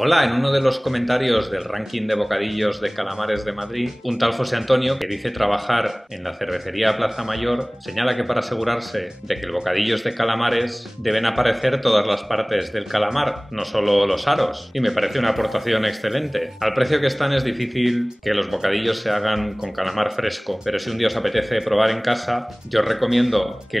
Hola, en uno de los comentarios del ranking de bocadillos de calamares de Madrid, un tal José Antonio, que dice trabajar en la cervecería Plaza Mayor, señala que para asegurarse de que el bocadillo de calamares deben aparecer todas las partes del calamar, no solo los aros. Y me parece una aportación excelente. Al precio que están es difícil que los bocadillos se hagan con calamar fresco, pero si un día os apetece probar en casa, yo os recomiendo que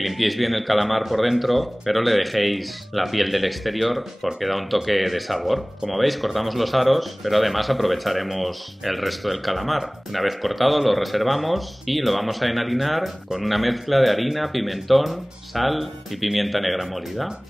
limpiéis bien el calamar por dentro, pero le dejéis la piel del exterior porque da un toque de sabor. Como veis, cortamos los aros, pero además aprovecharemos el resto del calamar. Una vez cortado, lo reservamos y lo vamos a enharinar con una mezcla de harina, pimentón, sal y pimienta negra molida.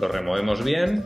Lo removemos bien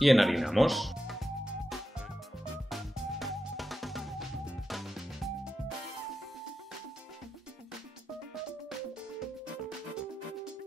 y enharinamos.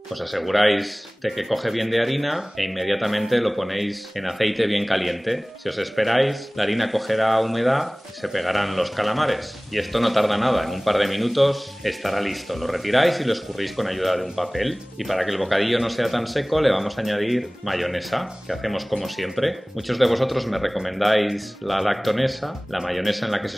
Os aseguráis de que coge bien de harina e inmediatamente lo ponéis en aceite bien caliente. Si os esperáis, la harina cogerá humedad y se pegarán los calamares. Y esto no tarda nada, en un par de minutos estará listo. Lo retiráis y lo escurrís con ayuda de un papel. Y para que el bocadillo no sea tan seco, le vamos a añadir mayonesa, que hacemos como siempre. Muchos de vosotros me recomendáis la lactonesa, la mayonesa en la que se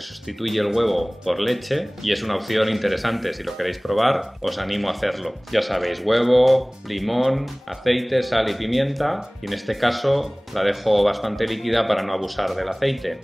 sustituye el huevo por leche, y es una opción interesante. Si lo queréis probar, os animo a hacerlo. Ya sabéis, huevo, limón, aceite, sal y pimienta y en este caso la dejo bastante líquida para no abusar del aceite.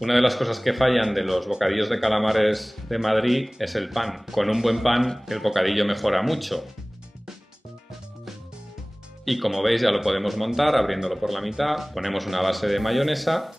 Una de las cosas que fallan de los bocadillos de calamares de Madrid es el pan. Con un buen pan el bocadillo mejora mucho. Y como veis ya lo podemos montar abriéndolo por la mitad. Ponemos una base de mayonesa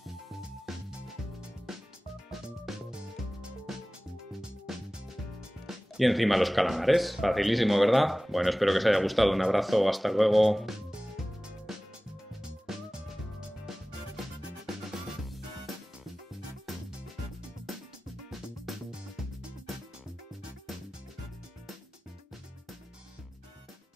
y encima los calamares. Facilísimo, ¿verdad? Bueno, espero que os haya gustado. Un abrazo, hasta luego.